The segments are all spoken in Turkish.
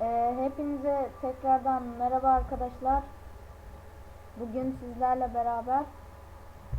Ee, hepinize tekrardan merhaba arkadaşlar. Bugün sizlerle beraber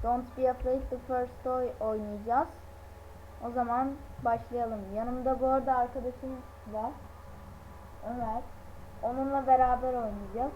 Don't Be Afraid the First Toy oynayacağız. O zaman başlayalım. Yanımda bu arada arkadaşım var. Ömer. Onunla beraber oynayacağız.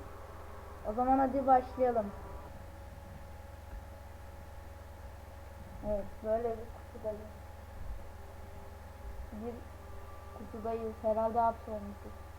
O zaman hadi başlayalım. Evet, böyle bir kutudayız. Bir kutudayız. Herhalde hapsolmuşuz.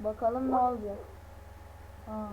Bakalım ne olacak. Ha.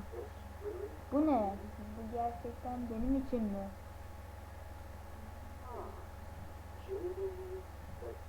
Bu ne? Bu gerçekten benim için mi?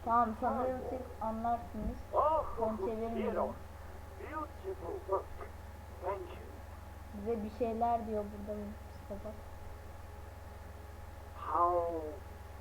Tamam sanırım siz anlarsınız. Ben çevirmiyorum. Bize bir şeyler diyor burada psikopat. How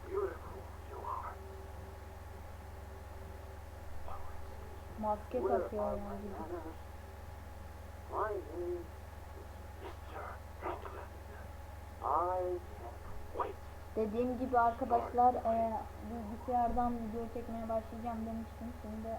beautiful you are. Maske Where takıyor are yani. my bize. manners? My name is Mr. England. I can't wait. Dediğim gibi arkadaşlar e, bilgisayardan video çekmeye başlayacağım demiştim. Şimdi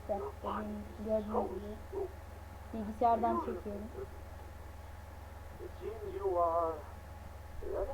işte dediğim gördüğünüz gibi bilgisayardan çekiyorum. It seems you are 11,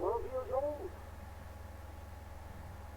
12 years old.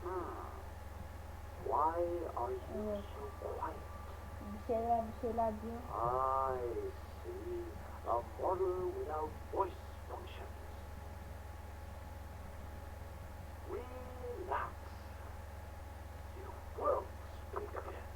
Hmm. Why are you Evet. Bir şeyler bir şeyler diyor. I see a model without voice functions. Relax. You will speak again.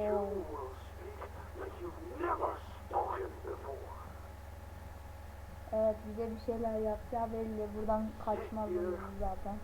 You will speak like you've never spoken before. evet bize bir şeyler yapacağı belli. Buradan kaçmalıyız zaten.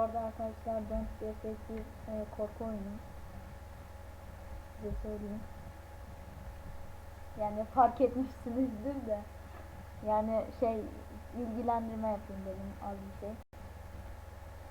Arada arkadaşlar Don't Be Afraid bir e, korku oyunu. Size söyleyeyim. Yani fark etmişsinizdir de. Yani şey ilgilendirme yapayım dedim az bir şey.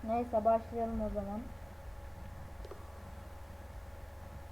Neyse başlayalım o zaman.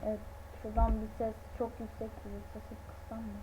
Evet şuradan bir ses çok yüksek gibi sesi kıssam mı?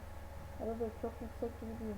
Evet evet, çok yüksek gibi değil.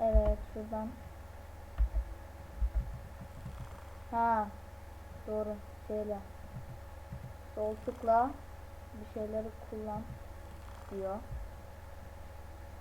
Evet şuradan. Ha doğru şeyle. Sol bir şeyleri kullan diyor.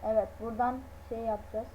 Evet buradan şey yapacağız.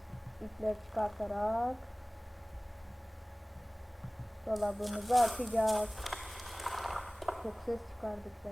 İpleri çıkartarak dolabımızı açacağız. Çok ses çıkardık be.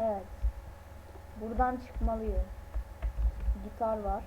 Evet. Buradan çıkmalıyız. Gitar var.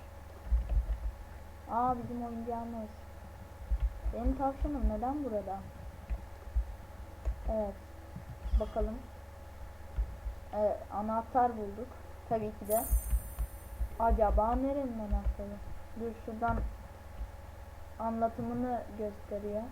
Aa bizim oyuncağımız. Benim tavşanım neden burada? Evet. Bakalım. Evet, anahtar bulduk. Tabii ki de. Acaba nerenin anahtarı? Dur şuradan anlatımını gösteriyor.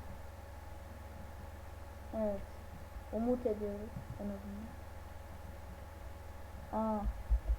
Evet. Umut ediyoruz en azından. Aa,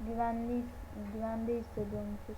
güvenli güvende hissediyormuşuz.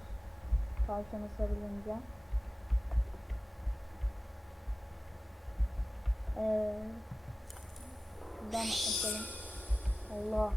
Tavşana sarılınca. Ee, şuradan açalım. Allah,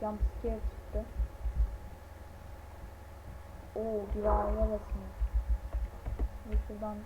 jump scare çıktı. Oo, bir aile resmi. Ve şuradan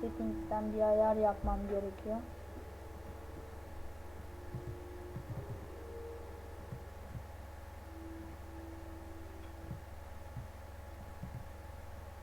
Settings'ten bir ayar yapmam gerekiyor.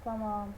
Tamam.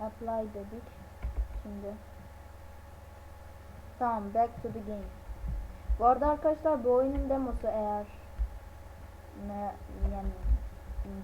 Apply dedik. Şimdi. Tamam, back to the game. Bu arada arkadaşlar bu oyunun demosu eğer ne yani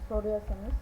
soruyorsanız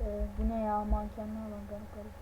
ee, bu ne ya mankenler var garip garip.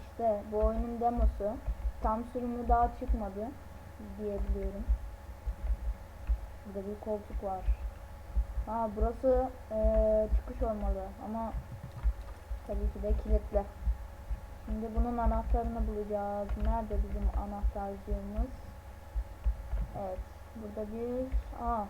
İşte bu oyunun demosu tam sürümü daha çıkmadı diyebiliyorum. Burada bir koltuk var. Ha burası eee, çıkış olmalı ama tabii ki de kilitli. Şimdi bunun anahtarını bulacağız. Nerede bizim anahtarcığımız? Evet. Burada bir aa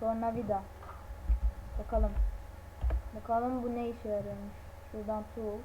tornavida. Bakalım. Bakalım bu ne işe yarıyormuş. Şuradan tools.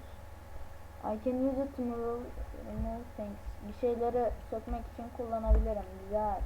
I can use it to remove, things. Bir şeyleri sökmek için kullanabilirim. Güzel.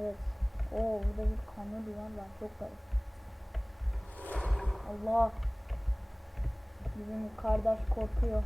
Evet. Oo burada bir duvar var. Çok garip. Allah. Bizim kardeş korkuyor.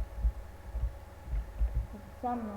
Gitsem mi?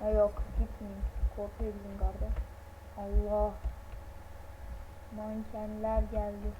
Ha yok gitmeyeyim. Korkuyor bizim kardeş. Allah. Mankenler geldi.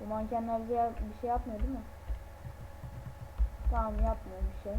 Bu mankenler bize bir şey yapmıyor değil mi? Tamam yapmıyor bir şey.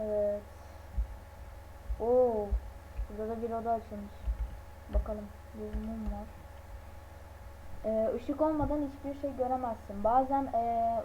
Evet. Oo. Burada da bir oda açılmış. Bakalım. Bir mum var. Ee, ışık olmadan hiçbir şey göremezsin. Bazen ı-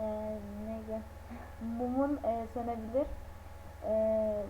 ee, neydi? Mumun ee, sönebilir. Ee,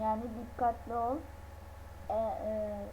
yani dikkatli ol. E, e,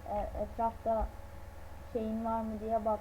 e, etrafta şeyin var mı diye bak.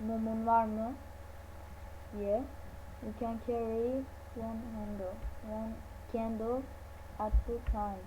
Mumun var mı diye. You can carry one handle, one candle at the time.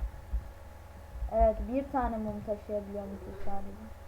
Evet, bir tane mum taşıyabiliyormuşuz sadece.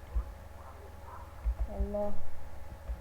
Allah.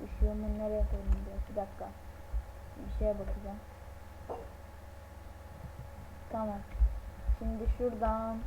Işığımı nereye koydum diyor. Bir dakika. Bir şeye bakacağım. Tamam. Şimdi şuradan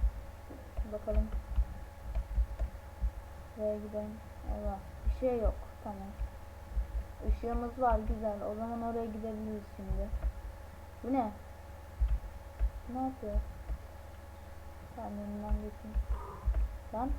bakalım. Buraya gidelim. Allah. Bir şey yok. Tamam. Işığımız var güzel. O zaman oraya gidebiliriz şimdi. Bu ne? Ne yapıyor? Ben önümden geçeyim. Lan.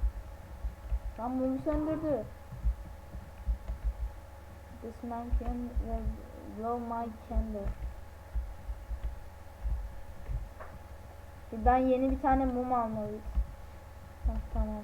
Lan mumu söndürdü. This man can blow my candle. Buradan yeni bir tane mum almalıyız. Heh, tamam.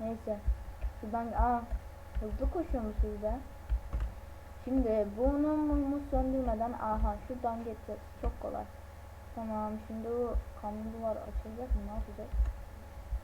Neyse. Şuradan aa hızlı koşuyormuşuz be. Şimdi bunu mumu söndürmeden aha şuradan geçeceğiz. Çok kolay. Tamam şimdi bu kamyon duvar açılacak mı? Ne yapacak?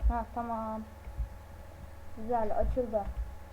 Ha tamam. Güzel açıldı.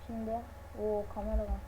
Şimdi o kamera var.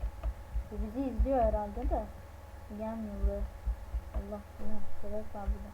Bu bizi izliyor herhalde de. Gelmiyor buraya. Allah ne bebek var burada.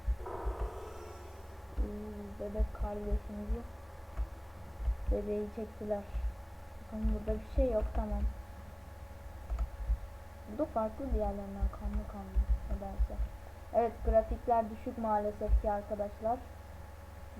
Bebek kardeşimizi bebeği çektiler. Bakın burada bir şey yok tamam. Burada farklı diğerlerinden kanlı kanlı nedense. Evet grafikler düşük maalesef ki arkadaşlar.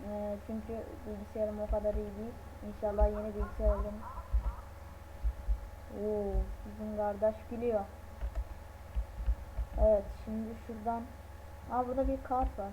Ee, çünkü bilgisayarım o kadar iyi değil. İnşallah yeni bilgisayar alırım. Oo, bizim kardeş gülüyor. Evet şimdi şuradan Aa burada bir kart var.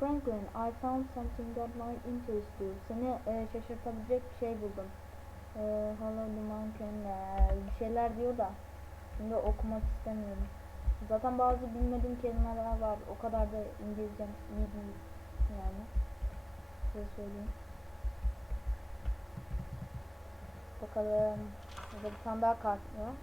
Franklin, I found something that might interest you. Seni e, şaşırtabilecek bir şey buldum. E, Hello the mountain, e, bir şeyler diyor da şimdi okumak istemiyorum. Zaten bazı bilmediğim kelimeler var. O kadar da İngilizcem iyi değil yani. Size söyleyeyim. Bakalım. Burada bir tane daha kart var.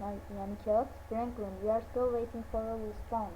Yani, kağıt. Franklin, we are still waiting for a response.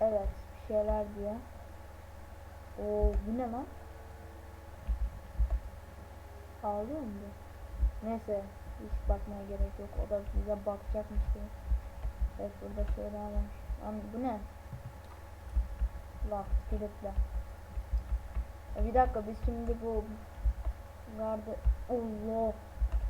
Evet, bir şeyler diyor. Oo, bu ne lan? Ağlıyor mu bu? Neyse, hiç bakmaya gerek yok. O da bize bakacakmış gibi. Evet, burada şeyler var. Lan bu ne? Bak, kilitli. Bir dakika, biz şimdi bu gardı... Allah!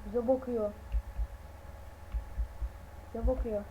Bize bakıyor. Bize bakıyor.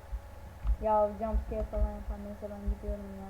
Ya jumpscare falan yapar. Neyse ben gidiyorum ya.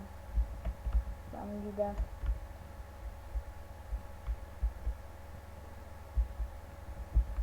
Ben gider.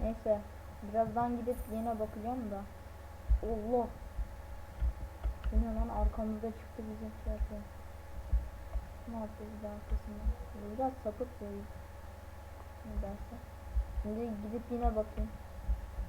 Neyse. Birazdan gidip yine bakacağım da. Allah. Bu ne lan arkamızda çıktı bizim şey yapıyor. Ne yapıyor bir de arkasında? Bu Biraz sapık böyle. Ne derse. Şimdi gidip yine bakayım.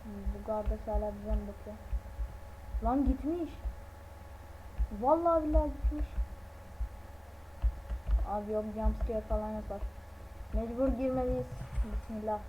Bu kardeş hala bize mi bakıyor? Lan gitmiş. Vallahi billahi gitmiş. Abi yok jumpscare falan yapar. Mecbur girmeliyiz. Bismillah.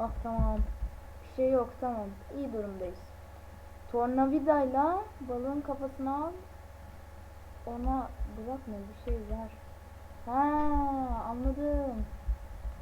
Ah tamam. Bir şey yok tamam. İyi durumdayız. Tornavidayla balığın kafasına al. Ona bırakma bir şey ver. Ha anladım.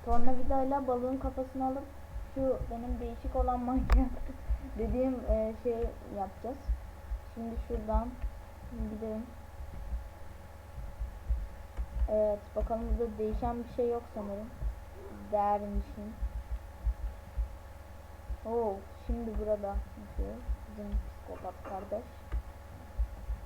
Tornavidayla balığın kafasını alıp şu benim değişik olan manken dediğim e, şey yapacağız. Şimdi şuradan gidelim. Evet bakalım burada değişen bir şey yok sanırım. Değermişim. Oo şimdi burada bizim psikopat kardeş.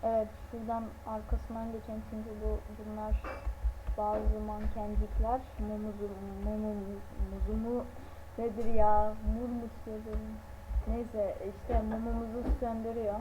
Evet şuradan arkasından geçelim çünkü bu bunlar bazı mankencikler mumuzu mumumuz muzumu nedir ya mur mu söyledim neyse işte mumumuzu söndürüyor.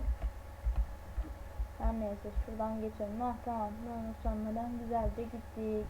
Her neyse şuradan geçelim. Ha tamam. Mumu sönmeden güzelce gittik.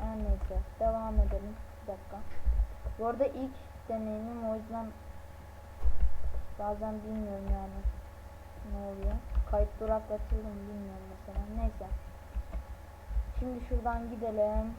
Her neyse devam edelim. Bir dakika. Bu arada ilk deneyimim o yüzden bazen bilmiyorum yani ne oluyor. Kayıt duraklatıldı mı bilmiyorum mesela. Neyse Şimdi şuradan gidelim.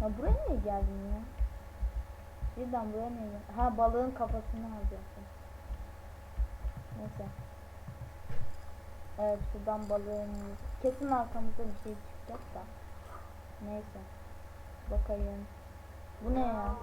Ha buraya niye geldin ya? Birden buraya niye geldin? Ha balığın kafasını alacaksın. Neyse. Evet şuradan balığın kesin arkamızda bir şey çıkacak da. Neyse. Bakayım. Bu ne ya?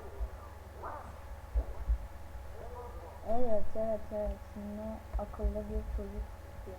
Evet evet evet. Şimdi akıllı bir çocuk diyor.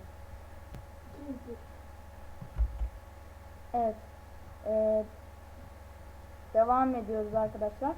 Evet. Ee, devam ediyoruz arkadaşlar.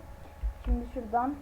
Şimdi şuradan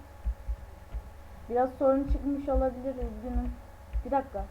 biraz sorun çıkmış olabilir üzgünüm. Bir dakika.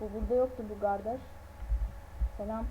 Bu burada yoktu bu kardeş. Selam.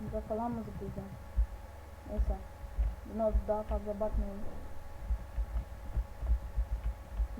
Burada falan mı zıplayacağım? Neyse. Buna daha fazla bakmayalım.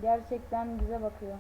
Gerçekten bize bakıyor.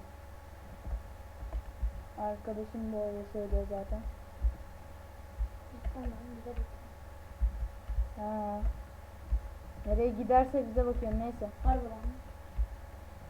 Arkadaşım da öyle söylüyor zaten. Ha. Nereye giderse bize bakıyor neyse. Harbiden.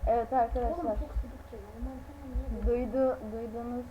Evet arkadaşlar. Oğlum çok? Duydu, duyduğunuz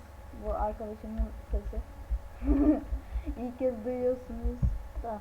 bu arkadaşımın sesi. İlk kez duyuyorsunuz da.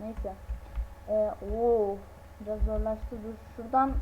Neyse. Ee, oo, biraz zorlaştı. Dur şuradan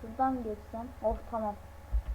şuradan geçsem. Of tamam.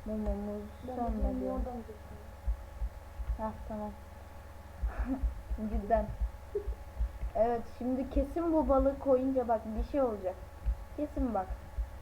Mumumuz sönmedi. Heh tamam. Cidden. Evet şimdi kesin bu balığı koyunca bak bir şey olacak. Kesin bak.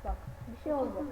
Bak bir şey olacak.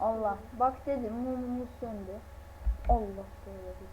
Allah. Bak dedim mumumuz söndü. Allah söyledi.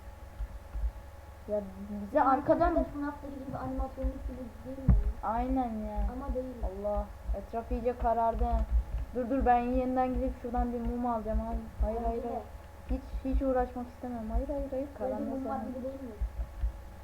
Ya bize arkadan FNAF'taki gibi animasyonluk gibi değil mi? aynen ya. Ama değil. Allah etraf iyice karardı. Dur dur ben yeniden gidip şuradan bir mum alacağım abi. Hayır hayır hayır. Hiç hiç uğraşmak istemiyorum. Hayır hayır hayır. Mi?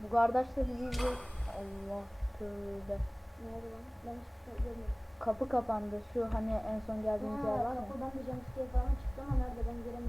Bu kardeş de bizi izliyor. Allah tövbe. Ne oldu lan? Ben hiçbir şey görmedim. Kapı kapandı. Şu hani en son geldiğimiz yer var ya. kapıdan bir jumpscare falan çıktı ama nerede ben diyorum.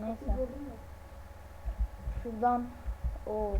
Neyse. Şuradan o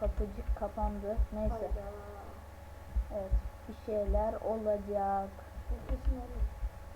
kapıcık kapandı. Neyse. Hayda. Evet. Bir şeyler olacak. Bu kesin öyle.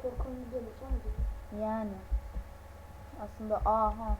Korku oyunu gelirse ama değil. Yani. Aslında aha.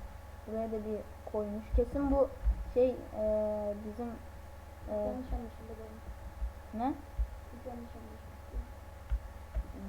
Buraya da bir koymuş. Kesin bu şey eee, bizim eee, Yanlış anlaşıldı benim. ne? Yanlış anlaşıldı.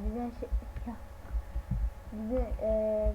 Bizim şey ya. Bizi eee,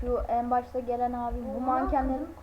şu en başta gelen abi bu Oha, mankenlerin.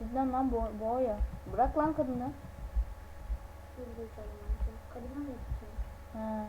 Bizden lan bo boya. Bırak lan kadını. Kadına mı? He.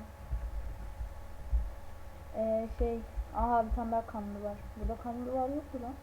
Ee, şey, aha bir tane daha kanlı var. Burada kanlı var yoktu lan.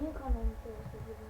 Niye kan olmuş orası gibi?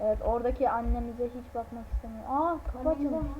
Evet, oradaki annemize hiç bakmak istemiyor. Aa, kapı Annemize açılmış.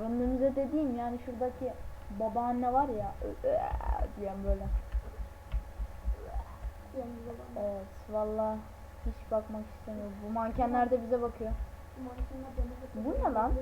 Önümüze dediğim yani şuradaki babaanne var ya diyen böyle. Evet, valla hiç bakmak istemiyor. Bu mankenler de bize bakıyor. Bu ne lan?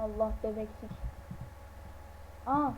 Allah bebekçik. Aa,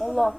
Allah.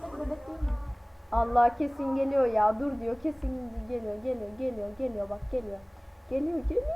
Allah kesin geliyor ya. Dur diyor. Kesin geliyor, geliyor, geliyor, geliyor. Bak geliyor. Geliyor, geliyor.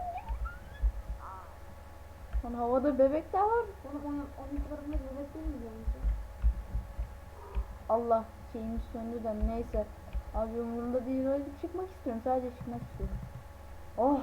Lan havada bebek de var. Onun, bebek değil mi? Allah şeyimiz söndü de neyse. Abi umurumda değil öyle çıkmak istiyorum. Sadece çıkmak istiyorum. Oh.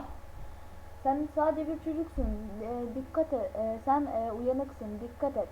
Sen sadece bir çocuksun. Ee, dikkat et. Ee, sen e, uyanıksın. Dikkat et.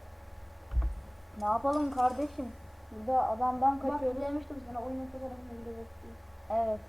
Ne yapalım kardeşim? Burada adamdan Bak kaçıyoruz. demiştim sana oyunun fotoğrafındaki bebek değil. Evet.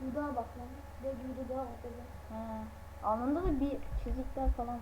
Bir daha bak lan. Gibi de daha bebek. He. Alnında da bir çizikler falan.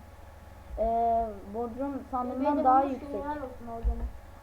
Ee, Bodrum sandığımdan Benim daha yüksek.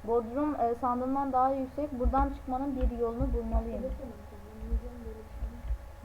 Bodrum e, sandığımdan daha yüksek. Buradan çıkmanın bir yolunu bulmalıyım. Bir şey.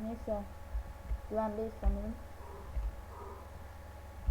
Neyse. Güvendeyiz sanırım.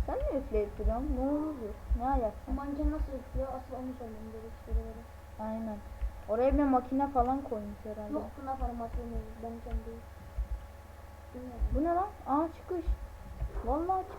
Sen ne üfleyip duruyorsun? Ne oluyor? Ne ayaksın? Manken nasıl yapıyor? Asıl onu gerek soruları. Aynen. Oraya bir makine falan koymuş herhalde. Yok buna farmasyon Ben kendi. Bilmiyorum. Bu ne lan? Aa çıkış. Vallahi çık.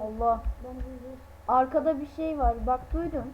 Allah. Ben. Arkada bir şey var. Bak duydum.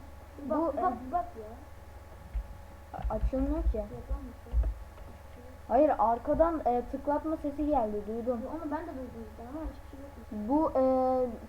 Bak, Bu, bak, e, bak ya. Açılmıyor ki. Yapar mısın? Hayır arkadan e, tıklatma sesi geldi. Duydum. Onu ben de duydum ama hiçbir şey yok. Bu e,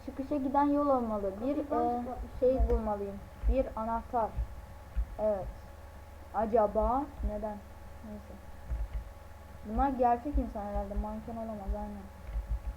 çıkışa giden yol olmalı. Bir e, şey bulmalıyım. Bir anahtar. Evet. Acaba neden? Neyse. Bunlar gerçek insan herhalde. Manken olamaz aynen.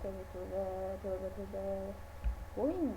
Tövbe tövbe tövbe tövbe. Oyun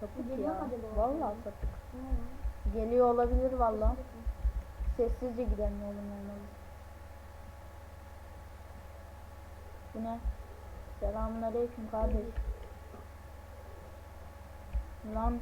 sapık Geliyor ya. Vallahi sapık. Geliyor olabilir vallahi. Sessizce gidelim oğlum olmalı. Bu ne? Selamun aleyküm kardeş. Lan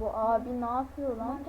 bu abi ne yapıyor lan?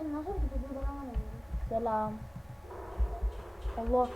Selam. Allah.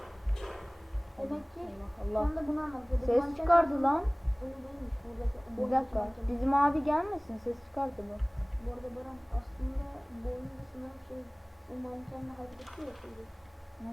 Demek ki Allah. Anda bunu. Ses çıkardı lan. Bir dakika. Bizim abi gelmesin. Ses çıkardı bu. Bu arada Baran aslında boynunda sanırım şey o mankenle hareket ediyor şimdi. Hı,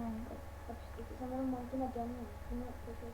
Hapisteki sanırım mankene gelmiyor. Bunu şey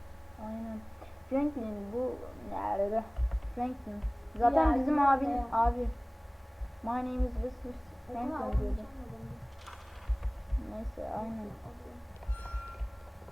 aynen. Franklin bu nerede? Franklin. Zaten Ya, bizim ya, abi ya. abi. My name is Mr. Franklin diyordu. Neyse aynen.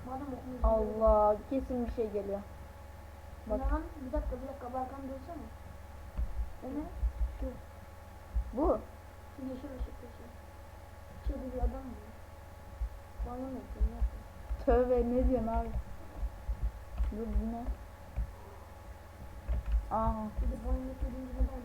Madem. Allah kesin bir şey geliyor. Bak. Bak. Bir dakika bir dakika Barkan dursana. O ne? Şu. Bu. Şu yeşil ışıklı şey. İçeride bir adam mı? Yapıyor? Ne yapıyor? Tövbe ne diyorsun abi? Dur bu ne?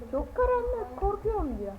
De- Çok karanlık korkuyorum diyor.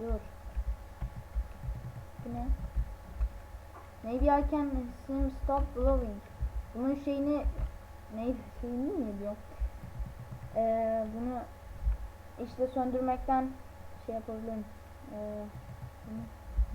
Dur. Bu ne? Maybe I can sim stop blowing. Bunun şeyini neydi şeyini mi diyor? Ee, bunu işte söndürmekten şey yapabilirim. Ee,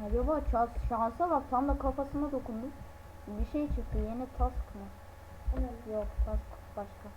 acaba şans, şansa bak tam da kafasına dokundum. Bir şey çıktı yeni task mı? Yok task başka.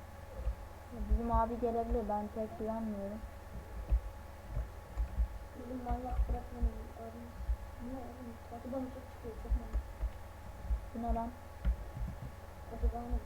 Bizim abi gelebilir ben pek güvenmiyorum. Bizim manyak oğlum? Kapıdan çok çıkıyor. Çok manyak. Bu ne lan? Acaba ne?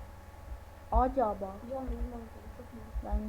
Acaba ben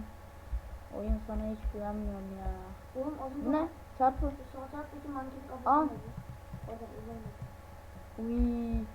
oyun sana hiç güvenmiyorum ya. Oğlum Bu ne? Çarpı. Sağ taraftaki mankenin Aa. kafası neydi? Oradan uzanmadı. Uy.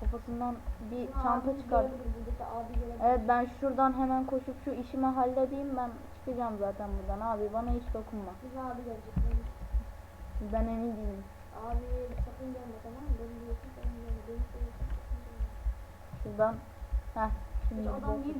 Kafasından bir çanta görebilir. Evet ben şuradan hemen koşup şu işimi halledeyim ben çıkacağım zaten buradan abi bana hiç dokunma. Bizim abi gelecek. Ben emin değilim. Abi sakın gelme tamam mı? Beni diyorsun sen. Beni. Şuradan. Heh. Şimdi Biz adam niye?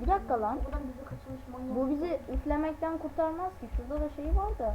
Bir dakika lan. Bizi kaçırmış manyak. Bu bizi üflemekten kurtarmaz ki. Şurada da şey var da.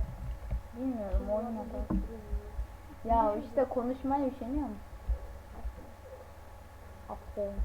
Bilmiyorum oyun hatası. Ya işte konuşmaya üşeniyor mu? Aferin.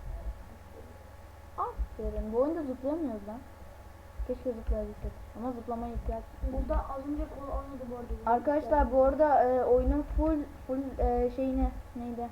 Aferin. Bu oyunda zıplayamıyoruz lan. Keşke zıplayabilsek. Ama zıplamaya ihtiyaç. Burada az önce kol oynadı bu arada. Arkadaşlar bu arada e, oyunun full full e, şeyini neydi?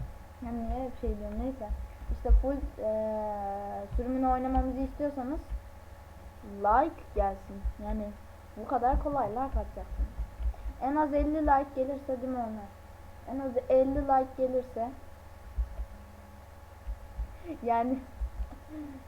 Yani niye hep şey diyorum neyse. İşte full e, sürümünü oynamamızı istiyorsanız like gelsin. Yani bu kadar kolay like atacaksınız. En az 50 like gelirse değil mi Ömer? En az 50 like gelirse yani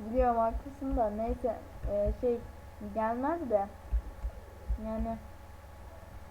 biliyorum haklısın da neyse e, şey gelmez de yani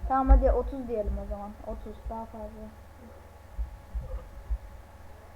Tamam hadi 30 diyelim o zaman. 30 daha fazla.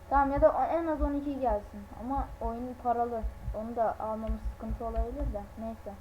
Tamam ya da en az 12 gelsin. Ama oyun paralı. Onu da almamız sıkıntı olabilir de. Neyse.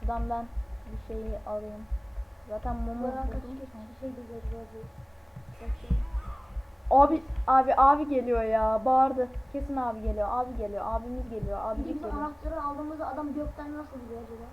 Şuradan ben bir şeyi alayım. Zaten mumu buldum. şey. Abi abi abi geliyor ya. Bağırdı. Kesin abi geliyor. Abi geliyor. Abimiz geliyor. Abicik Bizim geliyor. anahtarı aldığımızda adam gökten nasıl gidiyor acaba?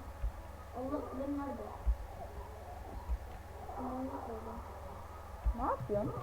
Allah bilir nerede? Ne yapıyorsun?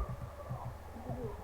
Gidiyor.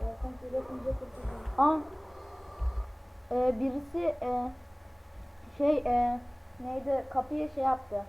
Ya yapınca. Aa. e, birisi e, şey e, neydi kapıya şey yaptı.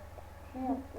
Ne yaptı?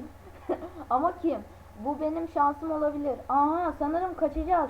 Ama kim? Bu benim şansım olabilir. Aha sanırım kaçacağız.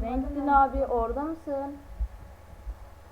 Franklin. abi orada mısın?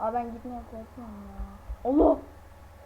Aa ben gitmeye korkuyorum ya. Allah!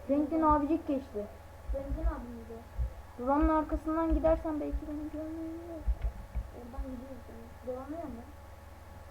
Franklin abicik geçti. Franklin abimiz de. Drone'un arkasından gidersen belki beni görmeyebilir. Oradan gidiyoruz. Dolanıyor mu?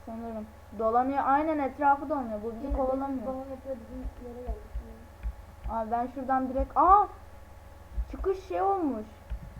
Sanırım. Dolanıyor. Aynen etrafı dolanıyor. Bu bizi kovalamıyor. Balon yapıyor bizim yere geldik. Abi ben şuradan direkt... Aa! Çıkış şey olmuş.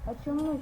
Açılmış.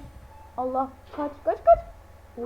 Allah. Kaç kaç kaç. Oo.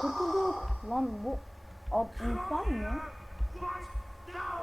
Kurtulduk. Lan bu ad insan mı?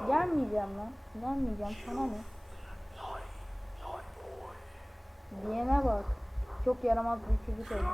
Gelmeyeceğim lan. Gelmeyeceğim. Sana ne? Diyene bak. Çok yaramaz bir çocuk oldu.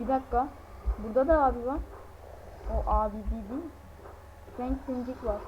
Bir dakika. Burada da abi var. O abi değil? Frank Sincik var.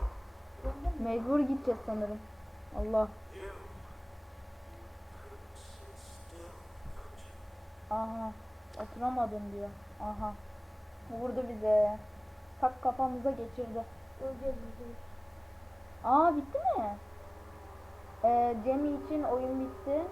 Mecbur gideceğiz sanırım. Allah. Aha. Oturamadım diyor. Aha. Vurdu bize. Tak kafamıza geçirdi. Öleceğiz. Aa bitti mi? Ee, Cemil için oyun bitti.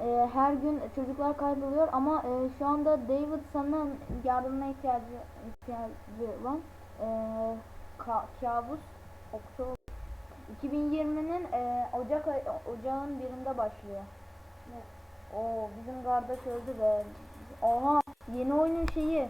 Ee, her gün çocuklar kayboluyor ama e, şu anda Davidson'ın yardımına ihtiyacı ihtiyacı var. Ee, ka- kabus Oktober 2020'nin e, Ocak ay- ocağın birinde başlıyor. Ne? Oo bizim kardeş öldü be. Oha yeni oyunun şeyi.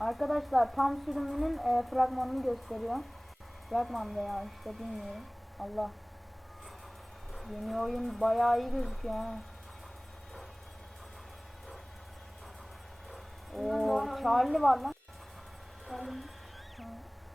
Arkadaşlar tam sürümünün e, fragmanını gösteriyor. Fragman da ya işte bilmiyorum. Allah. Yeni oyun bayağı iyi gözüküyor ha. Oo Charlie var lan. Salim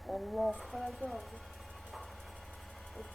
Allah. karakter oldu.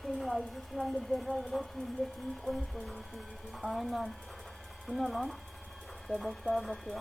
Penny ailesinden de ile şimdi biletini koymuş oynuyorsunuz. Aynen. Bu ne lan? Bebekler bakıyor.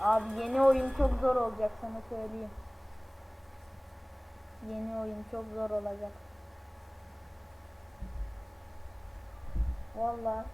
Abi yeni oyun çok zor olacak sana söyleyeyim. Yeni oyun çok zor olacak. Vallahi.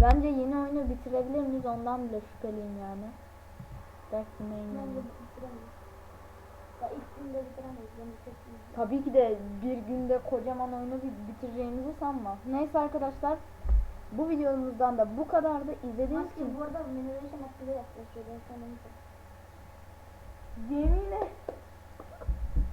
Bence yeni oyunu bitirebilir miyiz ondan bile şüpheliyim yani. Belki Ben de neyim bitiremeyiz. Ya ilk günde bitiremeyiz. Ben de çok iyi. Tabii ki de bir günde kocaman oyunu bi- bitireceğimizi sanma. Neyse arkadaşlar. Bu videomuzdan da bu kadardı. İzlediğiniz için bu arada Generation Aktiv'e yaklaşıyor. Ben sana onu söyleyeyim. yemin et.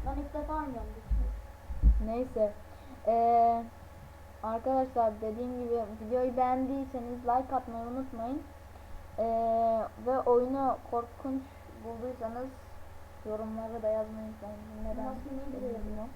Ben ilk defa oynuyorum. Neyse. Ee, arkadaşlar dediğim gibi videoyu beğendiyseniz like atmayı unutmayın. Ee, ve oyunu korkunç bulduysanız yorumlara da yazmayı unutmayın. Neden? Nasıl bilmiyorum.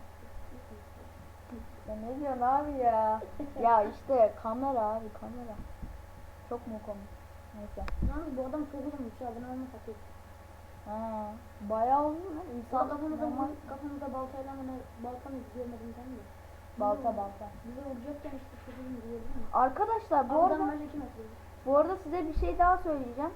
Ya ne diyorsun abi ya? ya işte kamera abi kamera. Çok mu komik? Neyse. Yalnız bu adam çok uzunmuş ya. Ben onu ettim. Ha, bayağı uzun lan. İnsan kafamıza, normal. kafamıza baltayla mı? Balta mı görmedim sen de. Balta balta. Bizi vuracakken işte uzun gördün mü? Arkadaşlar bu arada. Bu arada size bir şey daha söyleyeceğim.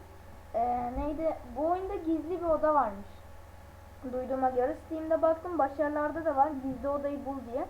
Ee, neydi? Bu oyunda gizli bir oda varmış. Duyduğuma göre Steam'de baktım başarılarda da var gizli odayı bul diye.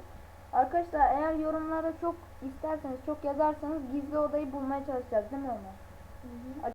Arkadaşlar eğer yorumlara çok isterseniz çok yazarsanız gizli odayı bulmaya çalışacağız değil mi Ömer?